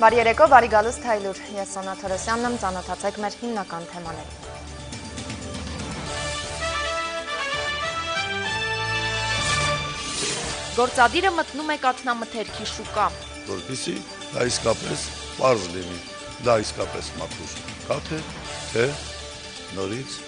Բարի երեկո, բարի գալուստ հայլուր։ Ես Սոնա Թորոսյանն եմ, ծանոթացեք մեր հիմնական թեմաներին։ Գործադիրը մտնում է կաթնամթերքի շուկա։ Որպեսի դա իսկապես պարզ լինի, դա իսկապես մաքուր կաթ է, թե նորից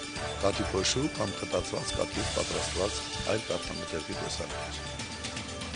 կաթի փոշու կամ կտացված կաթի պատրաստված այլ կաթնամթերքի տեսակներ։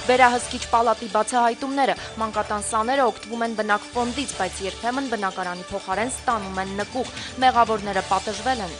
Վերահսկիչ պալատի բացահայտումները. Մանկատան սաները օգտվում են բնակ ֆոնդից, բայց երբեմն բնակարանի փոխարեն ստանում են նկուղ։ Մեղավորները պատժվել են։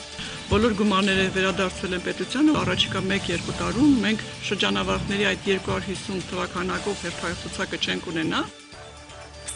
Բոլոր գումարները վերադարձվել են պետությանը։ Առաջիկա 1-2 տարում մենք շրջանավարտների այդ 250 թվականակով հերթացուցակը չենք ունենա։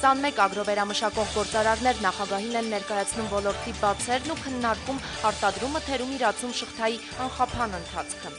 21 ագրովերամշակող գործարարներ նախագահին են ներկայացնում ոլորտի բացերն ու քննարկում արտադրումը թերում իրացում շղթայի անխափան ընթացքը։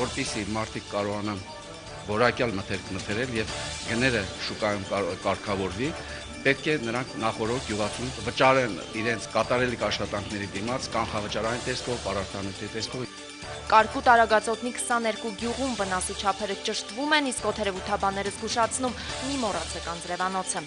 Որպիսի մարդիկ կարողանան որակյալ մթերք մթերել եւ գները շուկայում կարգավորվի, պետք է նրանք նախորդ յուղացում վճարեն իրենց կատարելիք աշխատանքների դիմաց կանխավճարային տեսքով, պարարտանյութի տեսքով։ Կարկուտ Արագածոտնի 22 գյուղում վնասի չափերը ճշտվում են, իսկ օթերևութաբանները զգուշացնում՝ մի մոռացեք անձրևանոցը։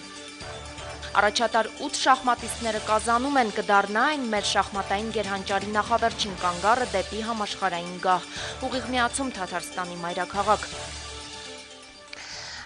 Առաջատար 8 շախմատիստները կազանում են կդառնա այն մեր շախմատային գերհանճարի նախավերջին կանգառը դեպի համաշխարային գահ։ Ուղիղ միացում Թաթարստանի մայրաքաղաք։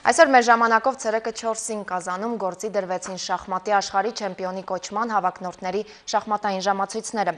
Այսօր մեր ժամանակով ցերեկը 4-ին Կազանում գործի դրվեցին շախմատի աշխարհի չեմպիոնի կոչման հավակնորդների շախմատային ժամացույցները։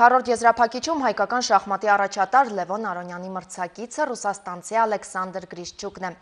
Քառորդ եզրափակիչում հայկական շախմատի առաջատար Լևոն Արոնյանի մրցակիցը ռուսաստանցի Ալեքսանդր Գրիշչուկն է։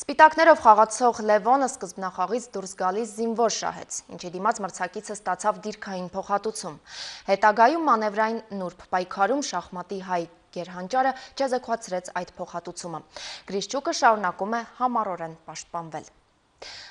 Սպիտակներով խաղացող Լևոնը սկզբնախաղից դուրս գալիս զինվոր շահեց, ինչի դիմաց մրցակիցը ստացավ դիրքային փոխհատուցում։ Հետագայում մանևրային նուրբ պայքարում շախմատի հայ գերհանճարը ջեզեքացրեց այդ փոխհատուցումը։ Գրիշչուկը շարունակում է համառորեն պաշտպանվել։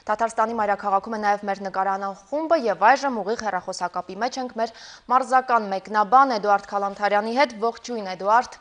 Թաթարստանի մայրաքաղաքում է նաև մեր նկարանան խումբը եւ այժմ ուղիղ հեռախոսակապի մեջ ենք մեր մարզական մեկնաբան Էդուարդ Քալանթարյանի հետ։ Ողջույն Էդուարդ։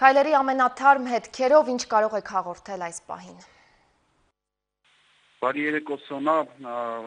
Քայլերի ամենաթարմ հետքերով ինչ կարող եք հաղորդել այս պահին։ Բարի երեկո Սոնա,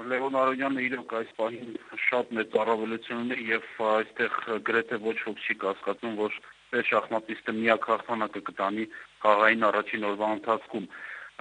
Լևոն Արոնյանը իրոք այս պահին շատ մեծ առավելություն ունի եւ այստեղ գրեթե ոչ ոք չի կասկածում, որ մեր շախմատիստը միակ հաղթանակը կտանի խաղային առաջին օրվա ընթացքում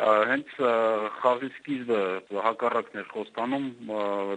հենց խաղի սկիզբը հակառակն էր խոստանում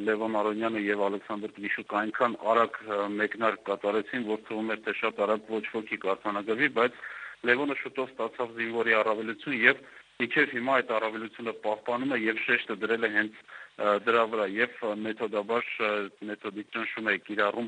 Լևոն Արոնյանը եւ Ալեքսանդր Գրիշուկ այնքան արագ մեկնարկ կատարեցին, որ թվում էր թե շատ արագ ոչ ոքի կարձանագրվի, բայց Լևոնը շուտով ստացավ զինվորի առավելություն եւ իջև հիմա այդ առավելությունը պահպանում է եւ շեշտը դրել է հենց դրա վրա եւ մեթոդաբար մեթոդիկ ճնշում է կիրառում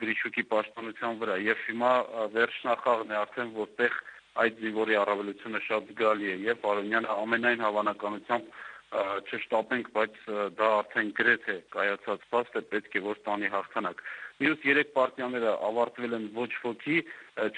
Գրիշուկի պաշտպանության վրա եւ հիմա վերջնախաղն է արդեն որտեղ այդ զինվորի առավելությունը շատ զգալի է եւ Արոնյանը ամենայն հավանականությամբ չշտապենք, բայց դա արդեն գրեթե կայացած փաստ է, պետք է որ ստանի հաղթանակ։ Մյուս 3 պարտիաները ավարտվել են ոչ ոքի,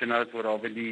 չնայած որ ավելի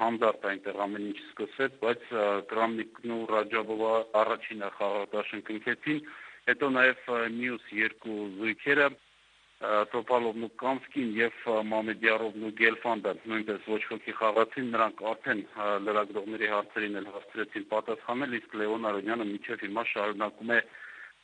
հանդարտ այնտեղ ամեն ինչ սկսեց, բայց Կրամնիկն ու Ռաջաբովը առաջինը խաղադաշն կնքեցին, հետո նաև մյուս երկու զույգերը Տոպալովն ու Կամսկին եւ Մամեդյարովն ու Գելֆանդը նույնպես ոչ ոքի խաղացին, նրանք արդեն լրագրողների հարցերին էլ հասցրեցին պատասխանել, իսկ Լեոն Արոնյանը միջև հիմա շարունակում է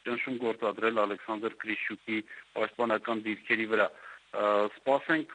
ճնշում գործադրել Ալեքսանդր Կրիշյուկի պաշտպանական դիրքերի վրա սպասենք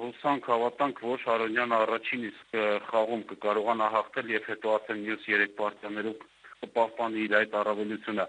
հուսանք հավատանք որ Հարոնյանը առաջին իսկ խաղում կկարողանա հաղթել եւ հետո ասեն մյուս 3 պարտիաներով կպահպանի իր այդ առավելությունը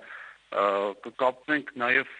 կկապվենք նաեւ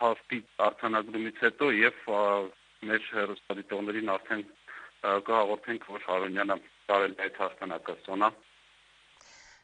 հաստի արտանագրումից հետո եւ մեր հերոստատիտողներին արդեն կհաղորդենք, որ Հարոնյանը տարել այդ հաստանակը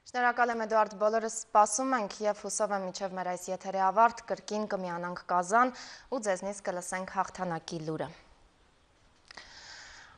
Շնորհակալ եմ Էդուարդ, բոլորս սպասում ենք եւ հուսով եմ միջև մեր այս եթերի ավարտ կրկին կմիանանք Կազան ու ձեզնից կլսենք հաղթանակի լուրը։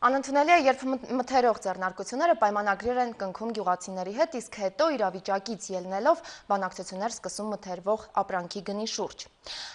Անընդունելի է, երբ մթերող ձեռնարկությունները պայմանագրեր են կնքում գյուղացիների հետ, իսկ հետո իրավիճակից ելնելով բանակցություններ սկսում մթերվող ապրանքի գնի շուրջ։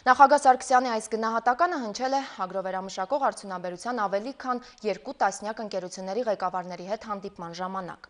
Նախագահ Սարգսյանի այս գնահատականը հնչել է ագրովերամշակող արդյունաբերության ավելի քան երկու տասնյակ ընկերությունների ղեկավարների հետ հանդիպման ժամանակ։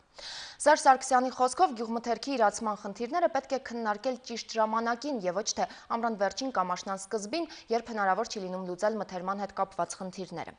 Սերժ Սարգսյանի խոսքով գյուղմթերքի իրացման խնդիրները պետք է քննարկել ճիշտ ժամանակին եւ ոչ թե ամռան վերջին կամ աշնան սկզբին, երբ հնարավոր չի լինում լուծել մթերման հետ կապված խնդիրները։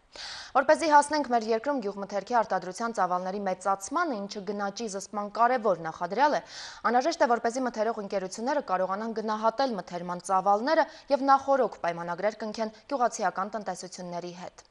Որպեսզի հասնենք մեր երկրում գյուղմթերքի արտադրության ծավալների մեծացմանը, ինչը գնաճի զսպման կարևոր նախադրյալ է, անհրաժեշտ է որպեսզի մթերող ընկերությունները կարողանան գնահատել մթերման ծավալները եւ նախորոք պայմանագրեր կնքեն գյուղացիական տնտեսությունների հետ։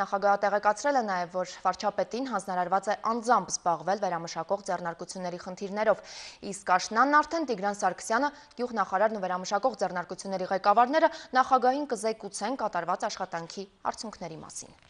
Նախագահը տեղեկացրել է նաև, որ վարչապետին հանձնարարված է անձամբ զբաղվել վերամշակող ձեռնարկությունների խնդիրներով, իսկ աշնանն արդեն Տիգրան Սարգսյանը, գյուղնախարարն ու վերամշակող ձեռնարկությունների ղեկավարները նախագահին կզեկուցեն կատարված աշխատանքի արդյունքների մասին։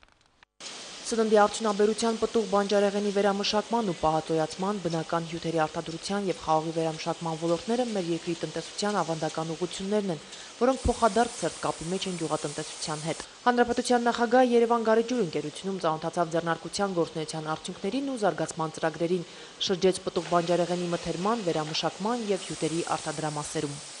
Սննդի արդյունաբերության պտուղ բանջարեղենի վերամշակման ու պահածոյացման, բնական հյութերի արտադրության եւ խաղողի վերամշակման ոլորտները մեր երկրի տնտեսության ավանդական ուղղություններն են, որոնք փոխադարձ սերտկապի մեջ են գյուղատնտեսության հետ։ Հանրապետության նախագահը Երևան Գարեջուր ընկերությունում ծանոթացավ ձեռնարկության գործունեության արդյունքներին ու զարգացման ծրագրերին, շրջեց պտուղ բանջարեղենի մթերման, վերամշակման եւ հյութերի արտադրամասերում։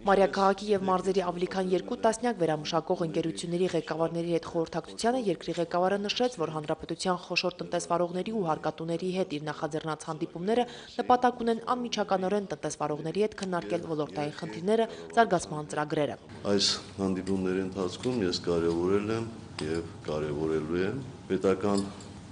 Մարիաքաղաքի եւ մարզերի ավելի քան երկու տասնյակ վերամշակող ընկերությունների ղեկավարների հետ խորհրդակցությանը երկրի ղեկավարը նշեց, որ հանրապետության խոշոր տնտեսվարողների ու հարկատուների հետ իր նախաձեռնած հանդիպումները նպատակ ունեն անմիջականորեն տնտեսվարողների հետ քննարկել ոլորտային խնդիրները, զարգացման ծրագրերը։ Այս հանդիպումների ընթացքում ես կարևորել եմ եւ կարևորելու եմ պետական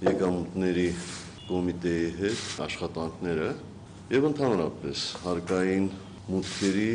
եկամուտների կոմիտեի հետ աշխատանքները եւ ընդհանրապես հարկային մուտքերի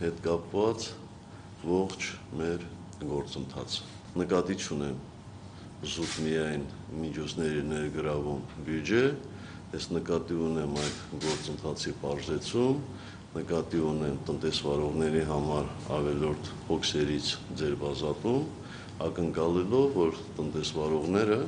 հետ կապված ողջ մեր գործընթացը։ Նկատի ունեմ զուտ միայն միջոցների ներգրավում բյուջե, ես նկատի ունեմ այդ գործընթացի բարձեցում, նկատի ունեմ տնտեսվարողների համար ավելորդ հոգսերից ձեր բազատում, ակնկալելով, որ տնտեսվարողները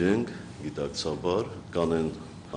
իրենք գիտակցաբար կանեն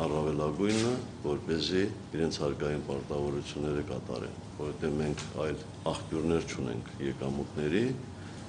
առավելագույնը, որ เป զի իրենց հարկային պարտավորությունները կատարեն, որովհետև մենք այլ աղբյուրներ չունենք եկամուտների,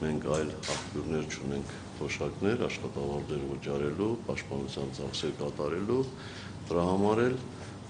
մենք այլ աղբյուրներ չունենք թոշակներ, աշխատավարձեր վճարելու, պաշտպանության ծախսեր կատարելու, դրա համար էլ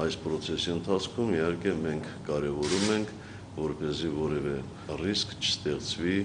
այս process-ի ընթացքում իհարկե մենք կարևորում ենք, որպեսզի որևէ ռիսկ չստեղծվի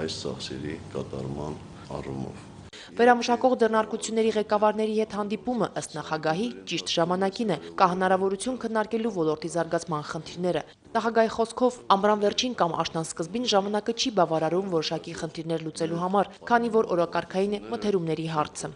այս ծախսերի կատարման առումով։ Վերամշակող ձեռնարկությունների ղեկավարների հետ հանդիպումը ըստ նախագահի ճիշտ ժամանակին է, կա հնարավորություն քննարկելու ոլորտի զարգացման խնդիրները։ Նախագահի խոսքով ամռան վերջին կամ աշնան սկզբին ժամանակը չի բավարարում որոշակի խնդիրներ լուծելու համար, քանի որ օրակարգային է մթերումների հարցը։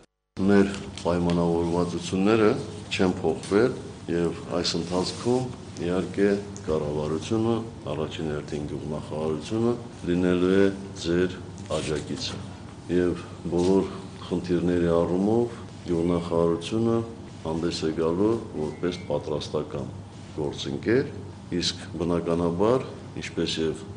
Մեր պայմանավորվածությունները չեն փոխվել եւ այս ընթացքում իհարկե կառավարությունը, առաջին հերթին գյուղնախարարությունը լինելու է ձեր աջակիցը եւ բոլոր խնդիրների առումով գյուղնախարարությունը հանդես է գալու որպես պատրաստական գործընկեր, իսկ բնականաբար, ինչպես եւ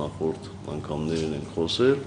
նախորդ անգամներին են խոսել,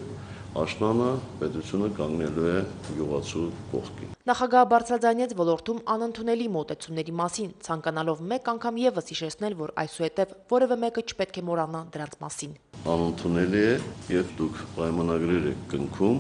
աշնանը պետությունը կանգնելու է գյուղացու կողքին։ Նախագահը բարձրաձայնեց ոլորտում անընդունելի մոտեցումների մասին, ցանկանալով մեկ անգամ եւս հիշեցնել, որ այսուհետև որևէ մեկը չպետք է մոռանա դրանց մասին։ Անընդունելի է, երբ դուք պայմանագրեր եք կնքում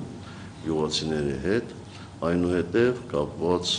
գյուղացիների հետ, այնուհետև կապված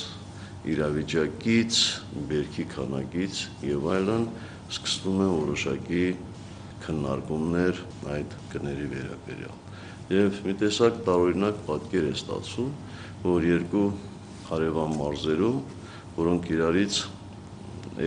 իրավիճակից, բերքի քանակից եւ այլն սկսվում են որոշակի քննարկումներ այդ գների վերաբերյալ։ Եվ մի տեսակ տարօրինակ պատկեր է ստացվում, որ երկու հարևան մարզերում, որոնք իրարից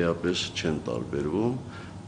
էապես չեն տարբերվում,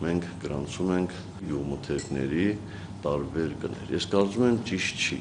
մենք գրանցում ենք յուղմթերքների տարբեր գներ։ Ես կարծում եմ ճիշտ չի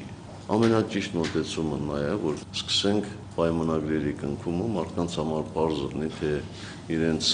ամենաճիշտ մոտեցումը նա է, որ սկսենք պայմանագրերի կնքումը մարդկանց համար բարձ լինի, թե իրենց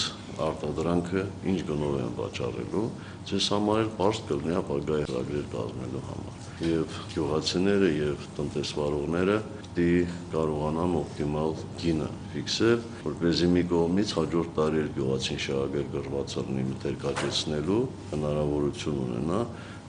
արտադրանքը ինչ գնով են վաճառելու, ձեզ համար էլ բարձ կլինի ապագայի ծրագրեր կազմելու համար։ Եվ գյուղացիները եւ տնտեսվարողները դի կարողանան օպտիմալ գինը ֆիքսել, որպեսզի մի կողմից հաջորդ տարի գյուղացին շահագեր գրված լինի մտերկաճեցնելու հնարավորություն ունենա,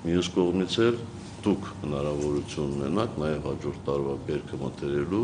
մյուս կողմից էլ դուք հնարավորություն ունենաք նաև հաջորդ տարվա բերքը մտերելու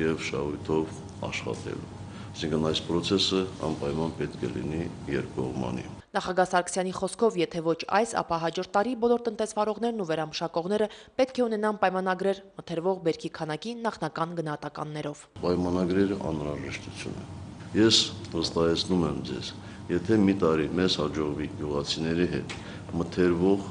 եւ շահույթով աշխատելու։ Այսինքն այս process-ը անպայման պետք է լինի երկկողմանի։ Նախագահ Սարգսյանի խոսքով, եթե ոչ այս, ապա հաջորդ տարի բոլոր տնտեսվարողներն ու վերամշակողները պետք է ունենան պայմանագրեր մթերվող բերքի քանակի նախնական գնահատականներով։ Պայմանագրերը անհրաժեշտություն է։ Ես վստահեցնում եմ ձեզ, եթե մի տարի մեզ հաջողվի գյուղացիների հետ մթերվող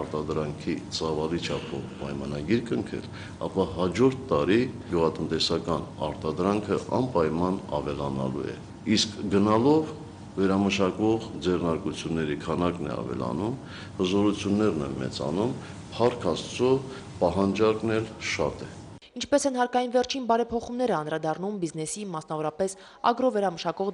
արտադրանքի ծավալի չափով պայմանագիր կնքել, ապա հաջորդ տարի գյուղատնտեսական արտադրանքը անպայման ավելանալու է։ Իսկ գնալով վերամշակող ձեռնարկությունների քանակն է ավելանում, հզորություններն են մեծանում, փառք Աստծո, պահանջարկն էլ շատ է։ Ինչպես են հարկային վերջին բարեփոխումները անդրադառնում բիզնեսի, մասնավորապես ագրովերամշակող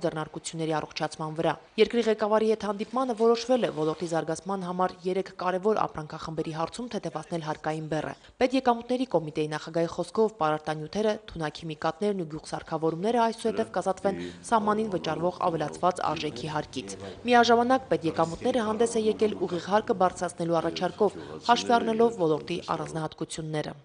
ձեռնարկությունների առողջացման վրա։ Երկրի ղեկավարի հետ հանդիպմանը որոշվել է ոլորտի զարգացման համար 3 կարևոր ապրանքախմբերի հարցում թեթևացնել հարկային բեռը։ Պետեկամուտների կոմիտեի նախագահի խոսքով պարարտանյութերը, թունաքիմիկատներն ու գյուղսարքավորումները այսուհետև կազատվեն սահմանին վճարվող ավելացված արժեքի հարկից։ Միաժամանակ պետեկամուտները հանդես է եկել ուղիղ հարկը բարձրացնելու առաջարկով, հաշվի առնելով ոլորտի առանձնահատկությունները։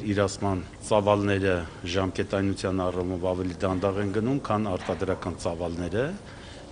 Իրացման ծավալները ժամկետայնության առումով ավելի դանդաղ են գնում, քան արտադրական ծավալները։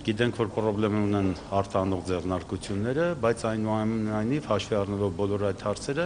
Գիտենք, որ խնդրեմ ունեն արտանող ձեռնարկությունները, բայց այնուամենայնիվ հաշվի առնելով բոլոր այդ հարցերը,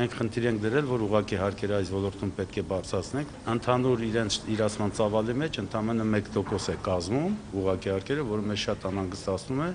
մենք խնդիր ենք դրել, որ ուղղակի հարկերը այս ոլորտում պետք է բարձրացնենք։ Ընդհանուր իրենց իրացման ծավալի մեջ ընդամենը 1% է կազմում ուղղակի հարկերը, որը մեզ շատ անհանգստացնում է,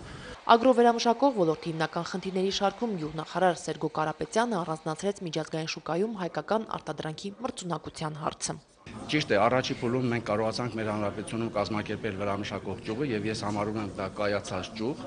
Ագրովերամշակող ոլորտի հիմնական խնդիրների շարքում գյուղնախարար Սերգո Կարապետյանը առանձնացրեց միջազգային շուկայում հայկական արտադրանքի մրցունակության հարցը։ Ճիշտ է, առաջի փուլում մենք կարողացանք մեր հանրապետությունում կազմակերպել վրամշակող ճյուղը եւ ես համարում եմ դա կայացած ճյուղ,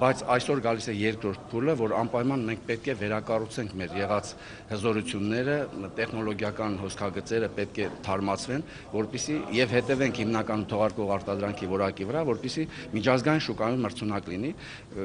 բայց այսօր գալիս է երկրորդ փուլը, որ անպայման մենք պետք է վերակառուցենք մեր եղած հզորությունները, տեխնոլոգիական հոսքագծերը պետք է թարմացվեն, որpիսի եւ հետևենք հիմնական թողարկող արտադրանքի որակի վրա, որpիսի միջազգային շուկայում մրցունակ լինի,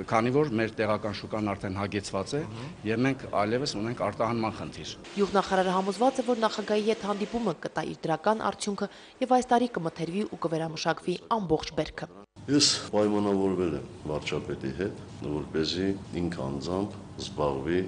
քանի որ մեր տեղական շուկան արդեն հագեցված է եւ մենք այլևս ունենք արտահանման խնդիր։ Գյուղնախարարը համոզված է, որ նախագահի հետ հանդիպումը կտա իր դրական արդյունքը եւ այս տարի կմթերվի ու կվերամշակվի ամբողջ բերքը։ Ես պայմանավորվել եմ վարչապետի հետ, որպեսզի ինքը անձամբ զբաղվի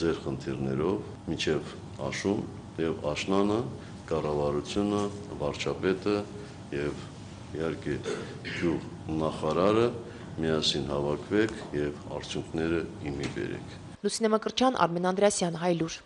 ձեր խնդիրներով միջև աշուն եւ աշնանը կառավարությունը, վարչապետը եւ իհարկե գյուղ նախարարը միասին հավաքվեք եւ արդյունքները իմի բերեք։ Լուսինե Մկրչյան, Արմեն Անդրեասյան, Հայլուր։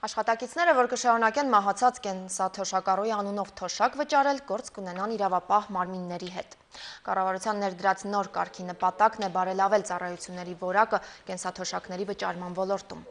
Աշխատակիցները, որ կշարունակեն մահացած կենսաթոշակառոյի անունով թոշակ վճարել, գործ կունենան իրավապահ մարմինների հետ։ Կառավարության ներդրած նոր կարգի նպատակն է բարելավել ծառայությունների որակը կենսաթոշակների վճարման ոլորտում։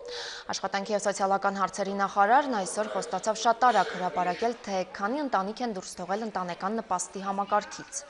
Աշխատանքի եւ սոցիալական հարցերի նախարարն այսօր խոստացավ շատ արագ հրապարակել, թե քանի ընտանիք են դուրս թողել ընտանեկան նպաստի համակարգից։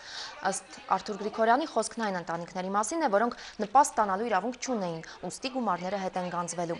Ըստ Արթուր Գրիգորյանի խոսքն այն ընտանիքների մասին է, որոնք նպաստ ստանալու իրավունք չունեին, ուստի գումարները հետ են գանձվելու։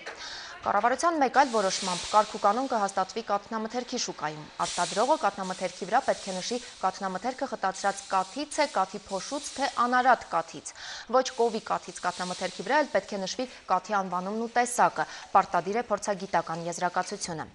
Կառավարության մեկ այլ որոշմամբ կարգ ու կանոն կհաստատվի կաթնամթերքի շուկայում։ Արտադրողը կաթնամթերքի վրա պետք է նշի կաթնամթերքը խտացրած կաթից է, կաթի փոշուց, թե անարատ կաթից։ Ոչ կովի կաթից կաթնամթերքի վրա էլ պետք է նշվի կաթի անվանումն ու տեսակը։ Պարտադիր է փորձագիտական եզրակացությունը։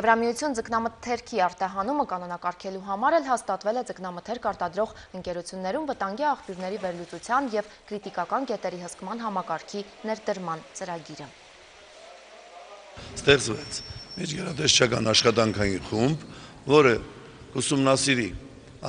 Եվրամիություն ձկնամթերքի արտահանումը կանոնակարգելու համար էլ հաստատվել է ձկնամթերք արտադրող ընկերություններում վտանգի աղբյուրների վերլուծության եւ կրիտիկական կետերի հսկման համակարգի ներդրման ծրագիրը ստեղծվեց միջգերատեսչական աշխատանքային խումբ, որը կուսումնասիրի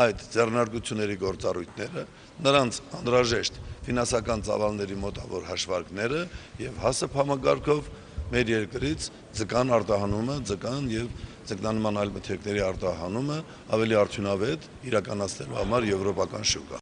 այդ ձեռնարկությունների գործառույթները, նրանց անհրաժեշտ ֆինանսական ծավալների մոտավոր հաշվարկները եւ հասը համագարկով մեր երկրից ձկան արտահանումը, ձկան եւ ձկնանման այլ մթերքների արտահանումը ավելի արդյունավետ իրականացնելու համար եվրոպական շուկա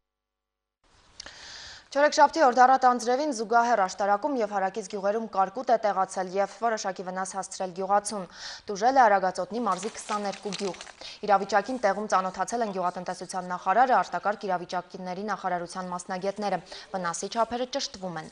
Չորեքշաբթի օրդարատ անձրևին զուգահեռ աշտարակում եւ հարակից գյուղերում կարկուտ է տեղացել եւ որոշակի վնաս հասցրել գյուղացուն։ Դուժել է Արագածոտնի մարզի 22 գյուղ։ Իրավիճակին տեղում ծանոթացել են գյուղատնտեսության նախարարը, արտակարգ իրավիճակների նախարարության մասնագետները։ Վնասի չափերը ճշտվում են։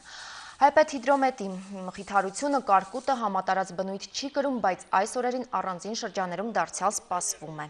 Հայպետ հիդրոմետի մխիթարությունը կարկուտը համատարած բնույթ չի կրում, բայց այս օրերին առանձին շրջաներում դարձյալ սպասվում է։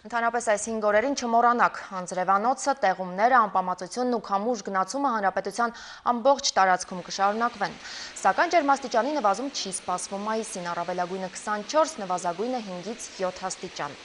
Ընդհանրապես այս 5 օրերին չմոռանաք անձրևանոցը, տեղումները, անպամացությունն ու քամուշ գնացումը հանրապետության ամբողջ տարածքում կշարունակվեն։ Սակայն ջերմաստիճանի նվազում չի սպասվում մայիսին, առավելագույնը 24, նվազագույնը 5-ից 7 աստիճան։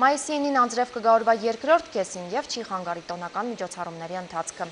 Մայիսի 9-ին անձրև կգավորվա երկրորդ կեսին եւ չի խանգարի տոնական միջոցառումների ընթացքը։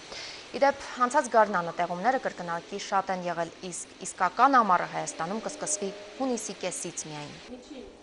Իդեպ հանցած գարնանը տեղումները կրկնակի շատ են եղել, իսկ իսկական ամառը Հայաստանում կսկսվի հունիսի կեսից միայն։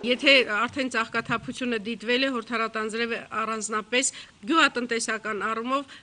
Եթե արդեն ծաղկաթափությունը դիտվել է, հորթարատանձրևը առանձնապես գյուղատնտեսական առումով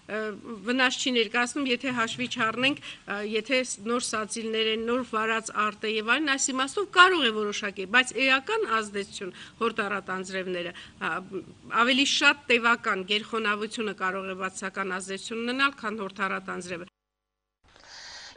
վնաս չի ներկայացնում, եթե հաշվի չառնենք, եթե նոր սածիլներ են, նոր վարած արտը եւ այլն, այս իմաստով կարող է որոշակի, բայց էական ազդեցություն հորթարատանձրևները ավելի շատ տևական գերխոնավությունը կարող է բացական ազդեցություն ունենալ, քան հորթարատանձրևը։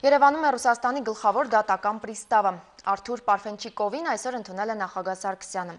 Երևանում է Ռուսաստանի գլխավոր դատական պրիստավը։ Արթուր Պարֆենչիկովին այսօր ընդունել է նախագահ Սարգսյանը։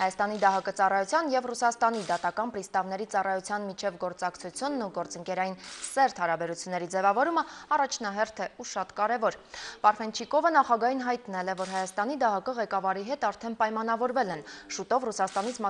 Հայաստանի դահակը ծառայության եւ Ռուսաստանի դատական պրիստավների ծառայության միջև գործակցությունն ու գործընկերային սերտ հարաբերությունների ձևավորումը առաջնահերթ է ու շատ կարևոր։ Պարֆենչիկովը նախագահին հայտնել է, որ Հայաստանի դահակը ղեկավարի հետ արդեն պայմանավորվել են շուտով Ռուսաստանից